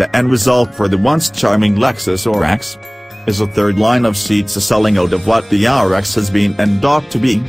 The end result for the once charming Lexus RX? Is a third line of seats a selling out of what the RX has been and ought to be?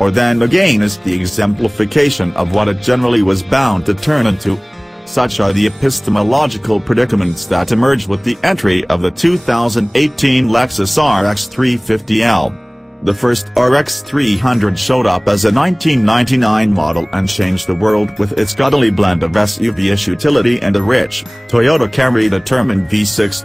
Or then again is the exemplification of what it generally was bound to turn into? Such are the epistemological predicaments that emerge with the entry of the 2018 Lexus RX 350L. The first RX 300 showed up as a 1999 model and changed the world with its cuddly blend of SUV-ish utility and a rich, Toyota Camry-determined V6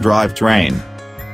drivetrain.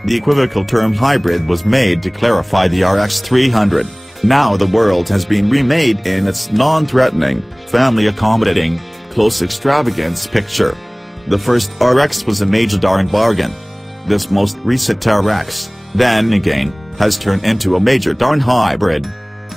The equivocal term hybrid was made to clarify the RX 300. Now the world has been remade in its non-threatening, family-accommodating, close extravagance picture. The first RX was a major darn bargain. This most recent RX, then again, has turned into a major darn hybrid.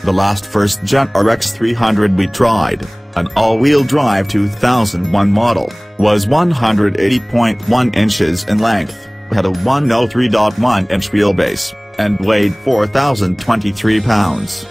The last first-gen RX 300 we tried, an all-wheel drive 2001 model, was 180.1 inches in length, had a 103.1-inch wheelbase, and weighed 4,023 pounds.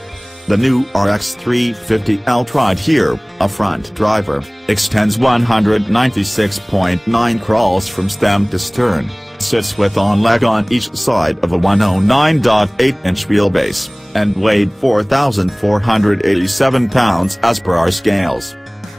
The new RX 350L tried here, a front driver, extends 196.9 crawls from stem to stern, sits with on leg on each side of a 109.8-inch wheelbase, and weighed 4,487 pounds as per our scales.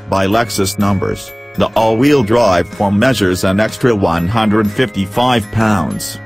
By Lexus numbers, the all-wheel drive form measures an extra 155 pounds.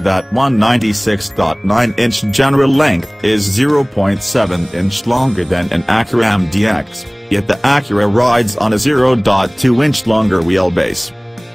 That 196.9-inch general length is 0.7 inch longer than an Acura MDX, yet the Acura rides on a 0.2 inch longer wheelbase.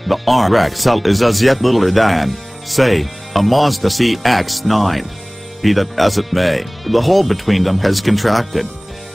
The RXL is as yet littler than, say, a Mazda CX-9. Be that as it may, the hole between them has contracted.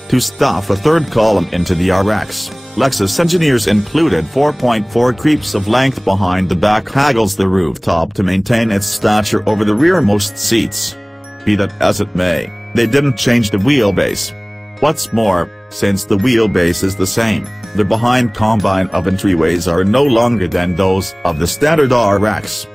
To stuff a third column into the RX, Lexus engineers included 4.4 creeps of length behind the back haggles the rooftop to maintain its stature over the rearmost seats. Be that as it may, they didn't change the wheelbase. What's more, since the wheelbase is the same, the behind combine of entryways are no longer than those of the standard RX.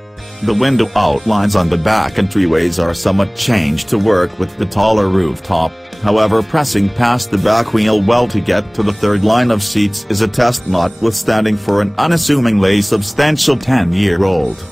The window outlines on the back entryways are somewhat changed to work with the taller rooftop, however pressing past the back wheel well to get to the third line of seats is a test notwithstanding for an unassumingly substantial 10-year-old.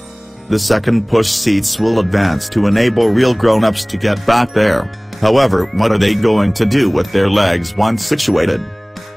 The second push seats will advance to enable real grown-ups to get back there, however what are they going to do with their legs once situated?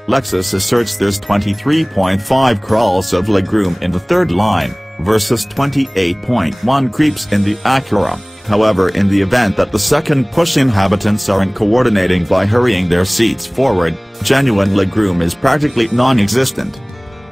Lexus asserts there's 23.5 crawls of legroom in the third line, versus 28.1 creeps in the Acura. However in the event that the second push inhabitants aren't coordinating by hurrying their seats forward, genuine legroom is practically non-existent.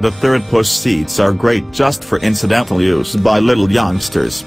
The third push seats are great just for incidental use by little youngsters.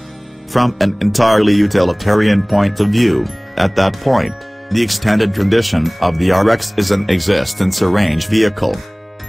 From an entirely utilitarian point of view, at that point, the extended tradition of the RX is an existence arrange vehicle.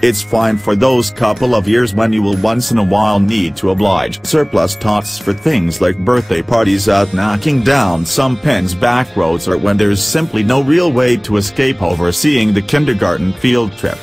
It's fine for those couple of years when you will once in a while need to oblige surplus tots for things like birthday parties out knocking down some pins back roads or when there's simply no real way to escape overseeing the kindergarten field trip.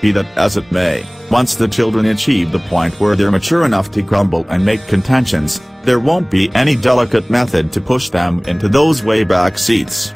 Be that as it may, once the children achieve the point where they're mature enough to grumble and make contentions, there won't be any delicate method to push them into those way back seats.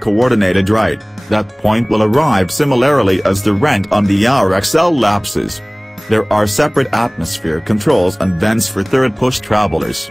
Coordinated right, that point will arrive similarly as the rent on the RXL lapses. There are separate atmosphere controls and vents for third push travelers.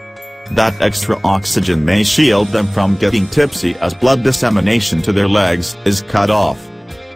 That extra oxygen may shield them from getting tipsy as blood dissemination to their legs is cut off.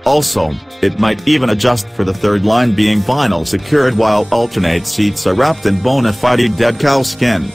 Also, it might even adjust for the third line being vinyl secured while alternate seats are wrapped in bona fide dead cow skin.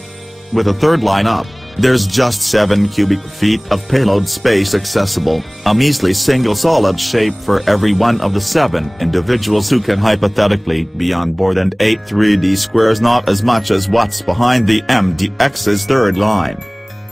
With a third line up, there's just 7 cubic feet of payload space accessible, a measly single solid shape for every one of the 7 individuals who can hypothetically be on board and 8 3D squares not as much as what's behind the MDX's third line.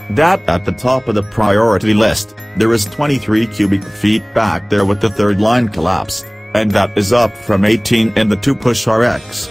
That at the top of the priority list, there is 23 cubic feet back there with the third line collapsed, and that is up from 18 in the 2-push RX.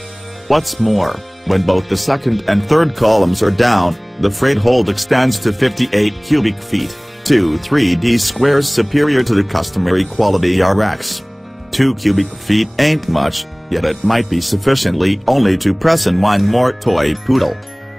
What's more, when both the second and third columns are down, the freight hold extends to 58 cubic feet, 2 3D squares superior to the customary quality RX. 2 cubic feet ain't much, yet it might be sufficiently only to press in one more toy poodle.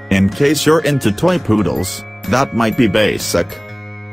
In case you're into toy poodles, that might be basic.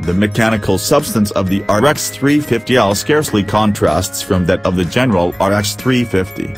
The mechanical substance of the RX 350L scarcely contrasts from that of the general RX 350.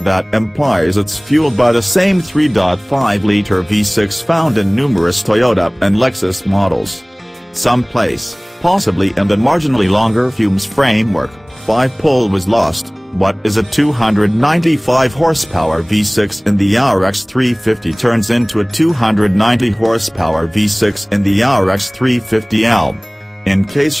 That implies it's fueled by the same 3.5-liter V6 found in numerous Toyota and Lexus models. Someplace, possibly in the marginally longer fumes framework, 5-pole was lost, what is a 295 horsepower V6 in the RX 350 turns into a 290 horsepower V6 in the RX 350L. In case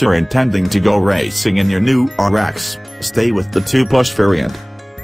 you're intending to go racing in your new RX, stay with the 2-push variant.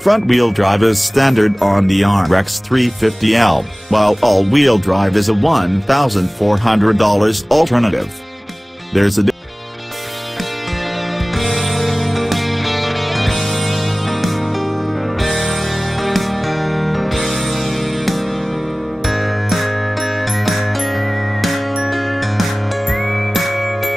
Front-wheel drive is standard on the RX 350L, while all-wheel drive is a $1,400 alternative. There's a